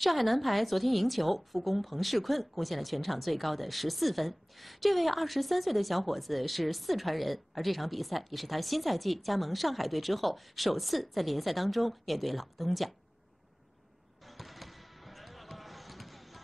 上海男排昨天赢球，副攻彭世坤贡献了全场最高的十四分。这位二十三岁的小伙子是四川人，而这场比赛也是他新赛季加盟上海队之后首次在联赛当中面对老东家。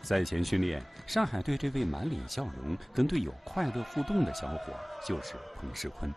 赛前训练，上海队这位满脸笑容、跟队友快乐互动的小伙就是彭世坤。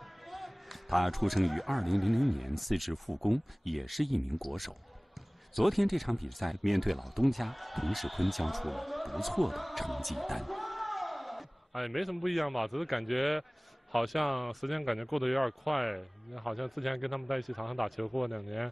他出生于二零零零年，四支副攻，也是一名国手。昨天这场比赛，面对老东家，彭世坤交出了不错的成绩单。哎，没什么不一样吧，只是感觉好像时间感觉过得有点快，好像之前跟他们在一起场上打球过两年，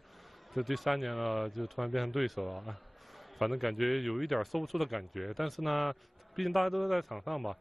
这第三年了，就突然变成对手了。反正感觉有一点说不出的感觉，但是呢，毕竟大家都在场上嘛，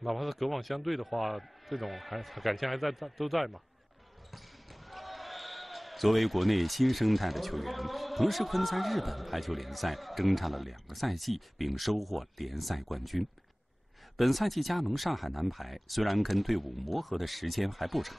哪怕是隔网相对的话，这种还感情还在在都在嘛。作为国内新生代的球员，彭世坤在日本排球联赛征战了两个赛季，并收获联赛冠军。本赛季加盟上海男排，虽然跟队伍磨合的时间还不长。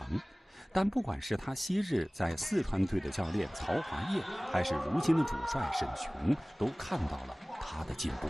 但不管是他昔日在四川队的教练曹华业，还是如今的主帅沈雄，都看到了他的进步。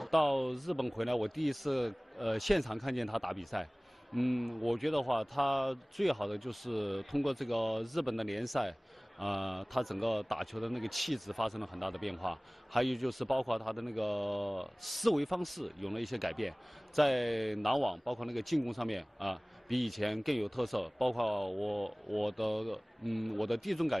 到日本回来，我第一次呃现场看见他打比赛，嗯，我觉得话他最好的就是通过这个日本的联赛，呃，他整个打球的那个气质发生了很大的变化，还有就是包括他的那个思维方式有了一些改变，在拦网包括那个进攻上面啊。比以前更有特色，包括我我的嗯我的第一种感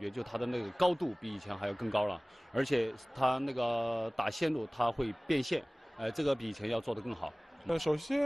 觉，就他的那个高度比以前还要更高了，而且他那个打线路他会变线，呃，这个比以前要做得更好。呃，首先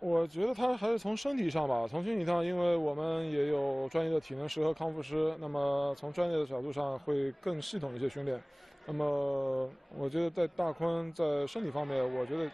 我觉得他还是从身体上吧，从心理上，因为我们也有专业的体能师和康复师，那么从专业的角度上会更系统一些训练。那么我觉得在大坤在身体方面，我觉得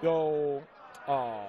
要啊。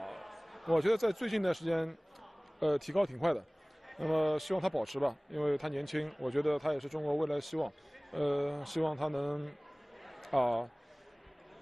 我觉得在最近的时间，呃，提高挺快的。那么希望他保持吧，因为他年轻，我觉得他也是中国未来希望。呃，希望他能啊，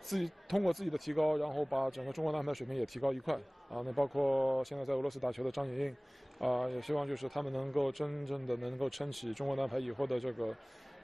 自己通过自己的提高，然后把整个中国男排水平也提高一块。啊，那包括现在在俄罗斯打球的张莹莹，啊，也希望就是他们能够真正的能够撑起中国男排以后的这个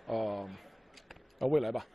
啊啊未来吧。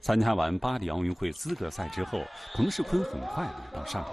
参加完巴黎奥运会资格赛之后，彭世坤很快来到上海。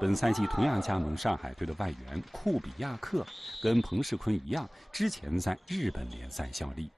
本赛季同样加盟上海队的外援库比亚克，跟彭世坤一样，之前在日本联赛效力。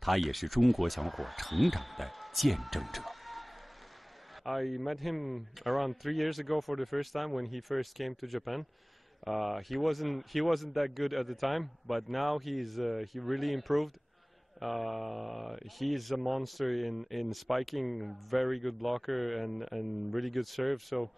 他也是中国小伙成长的见证者。I met him around three years ago for the first time when he first came to Japan. Uh, he wasn't he wasn't that good at the time, but now he's uh, he really improved. Uh, he's a monster in, in spiking, very good blocker and, and really good serve. So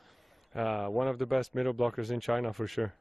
uh, one of the best middle blockers in China for sure.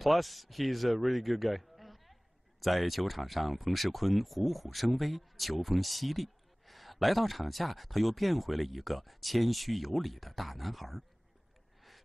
Plus, he's a really good guy. 在球场上，彭世坤虎虎生威，球风犀利； 来到场下，他又变回了一个谦虚有礼的大男孩。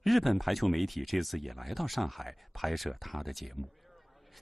日本排球媒体这次也来到上海拍摄他的节目。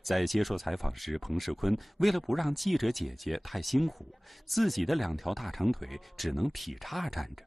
在接受采访时，彭世坤为了不让记者姐姐太辛苦，自己的两条大长腿只能劈叉站着。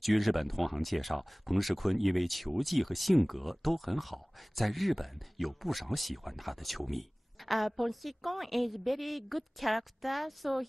据日本同行介绍，彭世坤因为球技和性格都很好，在日本有不少喜欢他的球迷。Uh, Ponsikon is very good character, so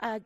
uh,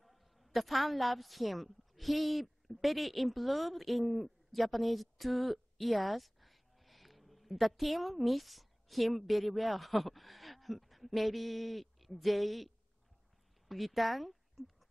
the fan loves him. He very improved in Japanese two years. The team miss him very well. Maybe they return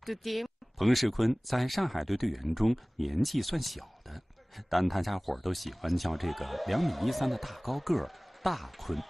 to team. 彭世坤在上海队队员中年纪算小的，但大家伙都喜欢叫这个两米一三的大高个大坤。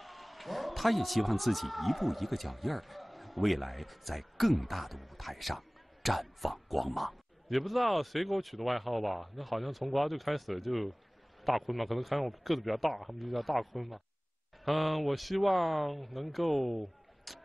他也希望自己一步一个脚印儿，未来在更大的舞台上绽放光芒。也不知道谁给我取的外号吧，那好像从国家队开始就大坤嘛，可能看我个子比较大，他们就叫大坤嘛。嗯，我希望能够，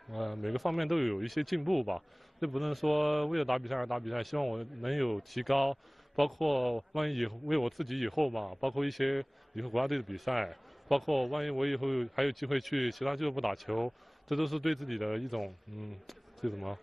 呃，每个方面都有一些进步吧。这不能说为了打比赛而打比赛，希望我能有提高，包括万一以后为我自己以后嘛，包括一些以后国家队的比赛，包括万一我以后还有机会去其他俱乐部打球，这都是对自己的一种，嗯，这什么，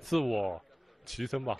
自我提升吧。